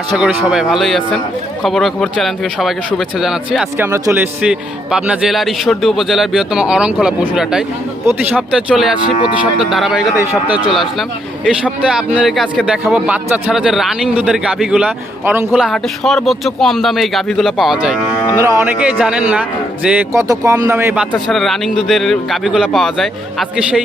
আশা করি সবাই ভালোই আছেন। খবর খবর চ্যানেল থেকে সবাইকে শুভেচ্ছা জানাচ্ছি। আজকে আমরা চলে এসেছি পাবনা জেলার ঈশ্বরদী উপজেলার বৃহত্তম অরংখোলা পশুরাটায়। প্রতি সপ্তাহে চলে আসি, প্রতি সপ্তাহে ধারাবাহিকতা এই সপ্তাহে চলে আসলাম। এই সপ্তাহে আপনাদেরকে আজকে দেখাবো বাচ্চা ছাড়া যে রানিং দুধের গাভীগুলা, অরংখোলা হাটে সর্বোচ্চ কম দামে এই গাভীগুলা পাওয়া যায়। আপনারা অনেকেই জানেন না যে কত কম দামে এই বাচ্চা ছাড়া রানিং দুধের গাভীগুলো পাওয়া যায়। আজকে সেই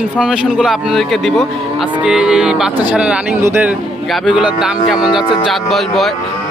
ইনফরমেশনগুলো আপনাদেরকে দিব। আজকে এই বাচ্চা ছাড়া রানিং দুধের গাভীগুলোর দাম কেমন যাচ্ছে, জাত বয়স বয়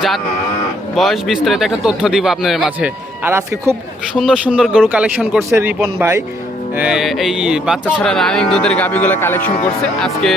জাত বয়স বিস্তারিত একটা তথ্য দিব আপনাদের মাঝে। আর আজকে খুব সুন্দর সুন্দর গরু কালেকশন করছে রিপন ভাই। এই বাচ্চা ছাড়া রানিং দুধের গাভীগুলো কালেকশন করছে। আজকে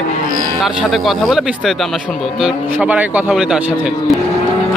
তার সাথে কথা বলে বিস্তারিত আমরা শুনব। তো সবার আগে কথা বলি তার সাথে।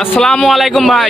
আসসালামু আলাইকুম ভাই।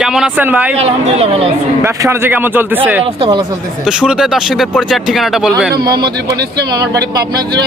কেমন আছেন ভাই? আলহামদুলিল্লাহ ভালো আছি। ব্যবসা বাণিজ্য কেমন চলতেছে? হ্যাঁ, ভালো চলতেছে। তো শুরুতে দর্শকদের পরিচয়ের ঠিকানাটা বলবেন। মোহাম্মদ রিপন ইসলাম আমার বাড়ি পাবনা জেলা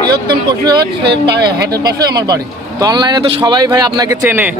বৃহত্তম পশুহাট সেই পা- হাটের পাশে আমার বাড়ি। তো অনলাইনে তো সবাই ভাই আপনাকে চেনে।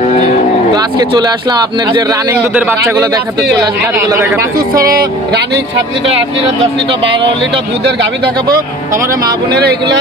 তো আজকে চলে আসলাম আপনার যে রানিং দুধের বাচ্চাগুলো দেখাতে চলে আসে গাড়িগুলো দেখাতে। বাছুর ছাড়া রানিং সাত লিটার আট লিটার দশ লিটার বারো লিটার দুধের গাভী দেখাবো। আমাদের মা বোনেরা এগুলা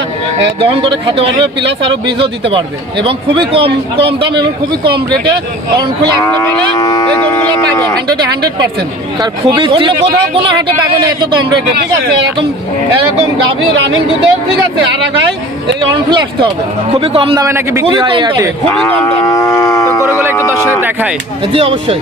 দহন করে খেতে পারবে প্লাস আরও বীজও দিতে পারবে। এবং খুবই কম কম দাম এবং খুবই কম রেটে অরণকুলা আসতে পারে এই গরুগুলো পাবে হান্ড্রেডে হান্ড্রেড পার্সেন্ট আর খুবই অন্য কোথাও কোনো হাটে পাবে না এত কম রেটে ঠিক আছে? এরকম এরকম গাভী রানিং দুধের ঠিক আছে? আর আগায় এই অরণফুল আসতে হবে। খুবই কম দামে নাকি বিক্রি হয় এই হাটে? খুবই কম দামে। গরুগুলো একটু দর্শক দেখায় জি অবশ্যই।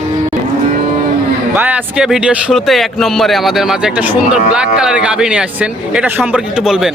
ভাই আজকে ভিডিও শুরুতে এক নম্বরে আমাদের মাঝে একটা সুন্দর ব্ল্যাক কালারের গাভী নিয়ে আসছেন। এটা সম্পর্কে একটু বলবেন।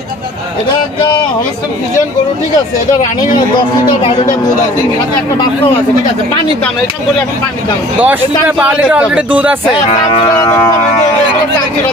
এটা একটা হলস্টেন ফিজিয়ান গরু ঠিক আছে? এটা রানিং দশ লিটার বারো লিটার দুধ আছে সাথে একটা বাচ্চাও আছে ঠিক আছে? পানির দাম এটা করে এখন পানির দাম। দশ লিটার বারো লিটার অলরেডি দুধ আছে। হ্যাঁ,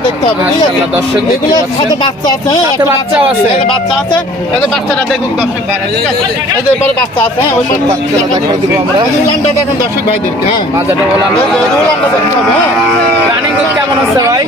দেখতে হবে ঠিক আছে? দর্শক দেখতে সাথে বাচ্চা আছে হ্যাঁ সাথে একটা বাচ্চাও আছে। বাচ্চা আছে এই বাচ্চাটা দেখুন দর্শক ভাই ঠিক আছে? এই যে এবারে বাচ্চা আছে হ্যাঁ ওই বাচ্চাটা দেখাই দিব আমরা। দেখুন দর্শক ভাইদেরকে হ্যাঁ দেখতে হবে। হ্যাঁ রানিং দুধ কেমন হচ্ছে ভাই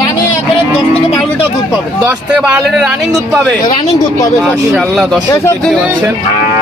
রানিং একবারে দশ থেকে বারো লিটার দুধ পাবে। দশ থেকে বারো লিটার রানিং দুধ পাবে। রানিং দুধ পাবে মাশাআল্লাহ, দর্শক এসব জিনিস- পাচ্ছেন।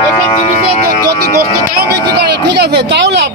এসব জিনিসে যদি গোস্ত তাও বিক্রি করে ঠিক আছে তাও লাভ।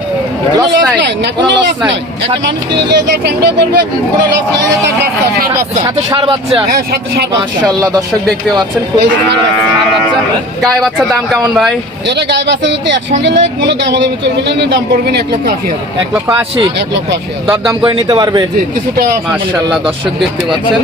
কোনো loss নাই, না কোনো লস নাই। একটা মানুষ কিনে নিয়ে যা সংগ্রহ করবে কোনো লস নাই যে তার বাচ্চা সার বাচ্চা। সাথে সার বাচ্চা। হ্যাঁ সাথে সার বাচ্চা। মাশাআল্লাহ দর্শক দেখতে পাচ্ছেন একটা ষাঁড় বাচ্চা। গায়ে বাচ্চার দাম কেমন ভাই? এটা গায়ে বাচ্চা যদি একসঙ্গে লেগে কোনো দাম হবে চলবে না দাম পড়বে না এক লক্ষ আশি হাজার। এক লক্ষ আশি? এক লক্ষ আশি হাজার। দরদাম করে নিতে পারবে? জি কিছুটা। মাশাআল্লাহ দর্শক দেখতে পাচ্ছেন।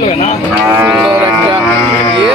সুন্দর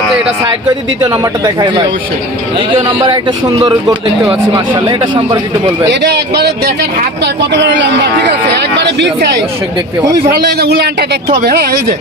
একটা এটা সাইড করে দ্বিতীয় নাম্বারটা দেখাই ভাই। অবশ্যই। দ্বিতীয় নাম্বারে একটা সুন্দর গরু দেখতে পাচ্ছি মাশাআল্লাহ। এটা সম্পর্কে একটু বলবেন। এটা একবারে দেখেন হাতটা কত বড় লম্বা ঠিক আছে? একবারে বিগ সাইজ দেখতে খুবই ভালো উলানটা দেখতে হবে হ্যাঁ এই যে।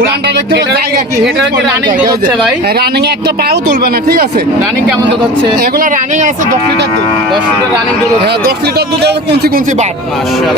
উলানটা দেখতে জায়গা কি এটার কি দুধ হচ্ছে ভাই? রানিং একটা পাও তুলবে না ঠিক আছে? রানিং কেমন দুধ হচ্ছে? এগুলা রানিং আছে দশ লিটার দুধ। দশ লিটার রানিং দুধ হ্যাঁ হচ্ছে দশ লিটার দুধ এর কুঞ্চি কুঞ্চি বাট।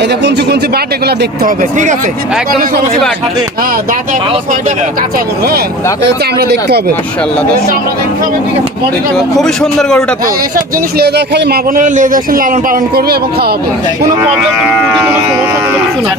এই যে কুঞ্চি কুঞ্চি বাট এগুলা দেখতে হবে ঠিক আছে? একদম কুঞ্চি বাট। হ্যাঁ দাঁত এখনও ছয়টা কাঁচা গরু হ্যাঁ? দাঁতে এটা আমরা দেখতে হবে মাশাআল্লাহ, এটা আমরা দেখতে হবে ঠিক আছে? খুবই সুন্দর গরুটা তো। হ্যাঁ, এসব জিনিস লেজার খালি মা বোনেরা লেজার লালন পালন করবে এবং খাওয়াবে। কোনো প্রবলেম কোনো ত্রুটি কোনো সমস্যা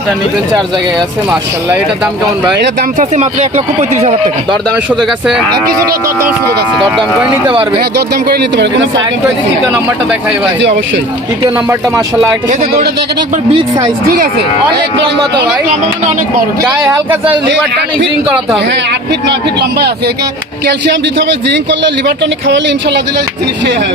কোনো কিছু না চারটা নিপেল চার জায়গায় আছে মাশাআল্লাহ। এটার দাম কেমন ভাই? এটার দাম চাচ্ছে মাত্র এক লক্ষ পঁয়ত্রিশ হাজার টাকা। দরদামের সুযোগ আছে? আর কিছুটা দরদাম সুযোগ আছে। দরদাম করে নিতে পারবে? হ্যাঁ দরদাম করে নিতে পারে কোনো সাইড করে তৃতীয় নাম্বারটা দেখাই ভাই। জি অবশ্যই। তৃতীয় নাম্বারটা মাশাআল্লাহ একটা এই যে গরুটা দেখেন একবার বিগ সাইজ ঠিক আছে? অনেক লম্বা তো ভাই। লম্বা মানে অনেক বড় গায়ে হালকা চাই লিভার টানিং আট করাতে হবে। হ্যাঁ আট ফিট নয় ফিট লম্বা আছে। একে ক্যালসিয়াম দিতে হবে জিঙ্ক করলে লিভার টনিক খাওয়ালে ইনশাল্লাহ দিলে জিনিস সে হবে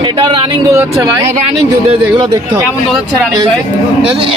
এটা রানিং দুধ হচ্ছে ভাই। হ্যাঁ রানিং দুধ এই এগুলো দেখতে হবে। কেমন দুধ হচ্ছে রানিং ভাই?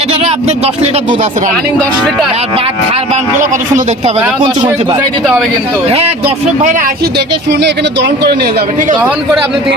এটারও আপনার দশ লিটার দুধ আছে রানিং রানিং দশ লিটার। আর বাট ধার বানগুলো কত সুন্দর দেখতে হবে হ্যাঁ, বুঝাই দিতে হবে কিন্তু। হ্যাঁ দর্শক ভাইরা আসি দেখে শুনে এখানে দহন করে নিয়ে যাবে ঠিক আছে? দহন করে আপনি দিয়ে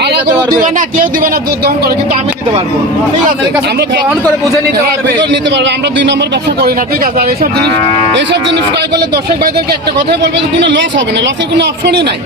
দিবে না কেউ দিবে না দুধ দহন করে কিন্তু আমি দিতে পারব ঠিক আছে? আমরা দহন করে বুঝে নিতে হ্যাঁ, পারবে বুঝে নিতে পারবে আমরা দুই নম্বর ব্যবসা করি না ঠিক আছে? আর এইসব জিনিস এইসব জিনিস ক্রয় করলে দর্শক ভাইদেরকে একটা কথা বলবে যে কোনো লস হবে না লসের কোনো অপশনই নাই।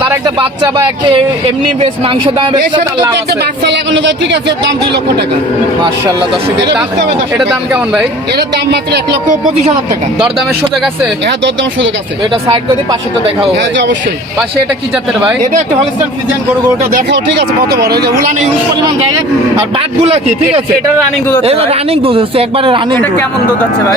তার একটা বাচ্চা বা একটা এমনি বেশ মাংস দামে বেশি একটা বাচ্চা লাগানো যায় ঠিক আছে? দাম দুই লক্ষ টাকা। মাশাআল্লাহ দর্শক এটা দাম হবে দর্শক এটা দাম কেমন ভাই? এটার দাম মাত্র এক লক্ষ পঁচিশ হাজার টাকা। দরদামের সুযোগ আছে? হ্যাঁ দরদাম সুযোগ আছে। এটা সাইড করে পাশেটা দেখাবো হ্যাঁ অবশ্যই। পাশে এটা কি জাতের ভাই? এটা একটা হলিস্টান ফিজিয়ান গরু গরুটা দেখাও ঠিক আছে কত বড়? যে উলানে ইউজ পরিমাণ জায়গা। আর বাটগুলা কি ঠিক আছে? এটা রানিং দুধ এটা রানিং দুধ হচ্ছে একবারে রানিং এটা কেমন দুধ হচ্ছে ভাই?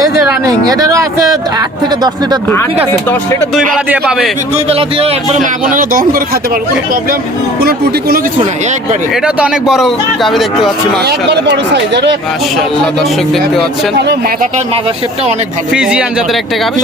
এই যে রানিং এটারও আছে আট থেকে দশ লিটার দুধ ঠিক আছে? দশ লিটার দুই বেলা দিয়ে পাবে। দুই বেলা দিয়ে একবারে মা বোনেরা দহন করে খেতে পারবে কোনো প্রবলেম কোনো ত্রুটি কোনো কিছু নাই একবারে। এটা তো অনেক বড় গাবি দেখতে পাচ্ছি একবারে বড় সাইজ এর মাশাআল্লাহ, দর্শক দেখতে পাচ্ছেন। মাথাটা মাজা শেপটা অনেক ভালো। ফিজিয়ান জাতের একটা গাবি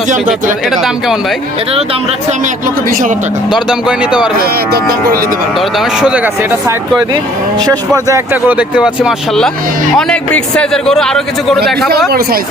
এটার দাম কেমন ভাই? এটারও দাম রাখছি আমি এক লক্ষ বিশ হাজার টাকা। দরদাম করে নিতে পারবে? হ্যাঁ, দরদাম করে নিতে পারব। দরদামের সোজা আছে এটা সাইড করে দিই। শেষ পর্যায়ে একটা গরু দেখতে পাচ্ছি মার্শাল্লাহ অনেক বিগ সাইজের গরু আরও কিছু গরু হ্যাঁ, দেখাবো।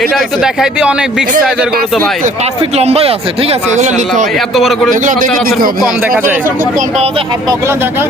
এটা একটু দেখাই দিই অনেক বিগ সাইজের গরু তো ভাই। পাঁচ ফিট লম্বাই আছে ঠিক আছে এগুলো নিতে হবে। এত বড় গরু এগুলো দেখে দিতে হবে কম হ্যাঁ, দেখা যায়। খুব কম পাওয়া যায় হাত পাগুলো দেখা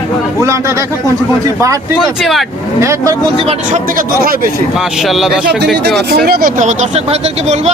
উলানটা দেখা কুঞ্চি কুঞ্চি বাট ঠিক কুঞ্চি আছে। বাট। একবার কুঞ্চি বাটে সব থেকে দুধ হয় বেশি। এসব দর্শক দেখতে দেখে পাচ্ছেন। সংগ্রহ করতে হবে। দর্শক ভাইদেরকে বলব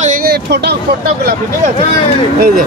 ছোটা ছোটটা গোলাপি ঠিক আছে? এই যে।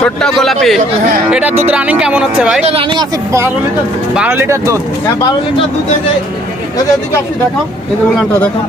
ছোট্ট গোলাপি। হ্যাঁ। এটা দুধ রানিং কেমন হচ্ছে ভাই? এটা রানিং আছে বারো লিটার বারো লিটার দুধ? হ্যাঁ বারো লিটার দুধ এই যে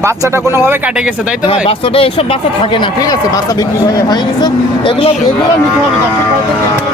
বাচ্চাটা কোনোভাবে কাটে গেছে তাই তো হ্যাঁ ভাই? বাচ্চাটা এইসব বাচ্চা থাকে না ঠিক আছে? বাচ্চা বিক্রি হয়ে হয়ে গেছে। এগুলো এগুলো নিতে হবে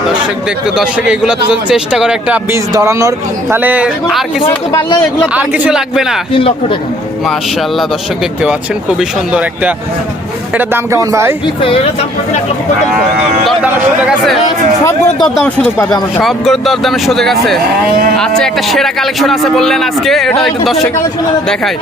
দর্শক দেখতে দর্শক এগুলো তো যদি চেষ্টা করে একটা বীজ ধরানোর তাহলে আর কিছু পারলে এগুলো আর কিছু লাগবে না। তিন লক্ষ টাকা। মাশাআল্লাহ দর্শক দেখতে পাচ্ছেন খুবই সুন্দর একটা এটার দাম কেমন ভাই। দরদামের সুযোগ আছে দরদামের সুযোগ পাবে আমার দরদামের সুযোগ আছে আচ্ছা একটা সেরা কালেকশন আছে বললেন আজকে এটা একটু দর্শক দেখাই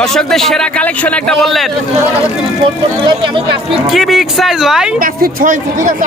দর্শকদের সেরা কালেকশন একটা বললেন কি বিগ সাইজ ভাই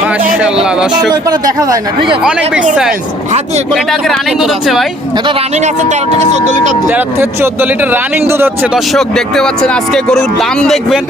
মাশাআল্লাহ, দর্শক। দেখা যায় না, ঠিক আছে? অনেক size। size। হাতে এটা কি হাতে দুধ হচ্ছে ভাই? এটা রানিং আছে তেরো থেকে চোদ্দ লিটার তেরো থেকে চোদ্দ লিটার রানিং দুধ হচ্ছে। দর্শক দেখতে পাচ্ছেন আজকে গরুর দাম দেখবেন।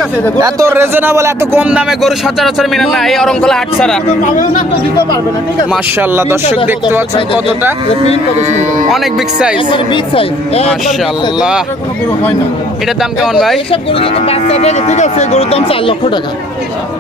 এত রিজনেবল এত কম দামে গরু সচরাচর মেনে না এই অরঙ্কলা হাট ছাড়া। কেউ পাবেও না কেউ দিতেও পারবে না, ঠিক আছে? মাশাআল্লাহ, Print টা দর্শক দেখতে পাচ্ছেন কতটা? এর print কত সুন্দর। অনেক বিগ সাইজ একবারে big size, একবারে big size, মাশাআল্লাহ। এর কোনো গরু না। এটার দাম কেমন ভাই? এইসব গরু যদি বাচ্চা থাকে, ঠিক আছে, গরুর দাম চার লক্ষ টাকা।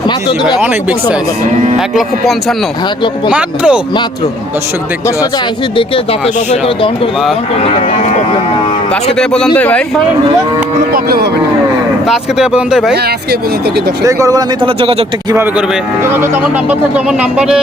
মাত্র অনেক বিগ সাইজ এক লক্ষ পঞ্চান্ন। এক লক্ষ মাত্র? মাত্র। দর্শক দেখতে আছে আইসি দেখে বাছাই করে দহন করে। দহন করে আজকে তো এ পর্যন্তই ভাই। কোনো প্রবলেম হবে না। তো আজকে তো এ পর্যন্তই ভাই। হ্যাঁ আজকে পর্যন্ত কি দর্শক? এই গরুগুলো নিতে হলে যোগাযোগটা কীভাবে করবে? যোগাযোগ আমার নাম্বার থাকবে আমার নাম্বারে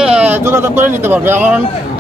যোগাযোগ করে নিতে পারবে। আমার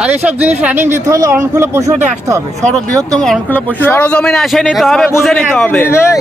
আর এইসব জিনিস রানিং দিতে হলে অরণখোলা পশুহাটে আসতে হবে। সর্ববৃহত্তম অরণখোলা পশু সরজমিনে আসে নিতে হবে বুঝে নিতে হবে।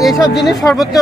এইসব জিনিস সর্বোচ্চ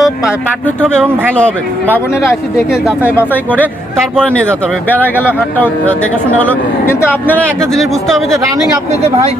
পারফেক্ট হবে এবং ভালো হবে। বাবনেরা আসি দেখে যাচাই বাছাই করে তারপরে নিয়ে যেতে হবে। বেড়া গেল হাটটাও আহ, দেখে শুনে হলো। কিন্তু আপনারা একটা জিনিস বুঝতে হবে যে রানিং আপনি যে ভাই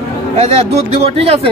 দুধ দিব ঠিক আছে?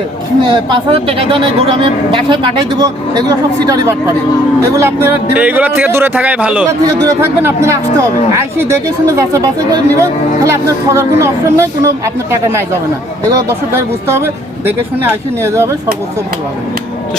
পাঁচ হাজার টাকা দেন এই গরু আমি বাসায় পাঠাই দিব। এগুলো সব সিটারি বাট পারি এগুলো আপনারা এইগুলোর থেকে দূরে থাকাই ভালো। থেকে দূরে থাকবেন আপনারা আসতে হবে। আইসি দেখে শুনে যাচ্ছে বাছাই করে নেবেন তাহলে আপনার ঠকার কোনো অপশন নাই কোনো আপনার টাকা নাই যাবে না। এগুলো দর্শক ভাই বুঝতে হবে দেখে শুনে আইসি নিয়ে যাবে সর্বোচ্চ ভালো হবে।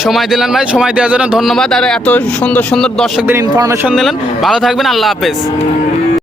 সময় দিলেন ভাই সময় দেওয়ার জন্য ধন্যবাদ আর এত সুন্দর সুন্দর দর্শকদের ইনফরমেশন দিলেন। ভালো থাকবেন আল্লাহ হাফেজ।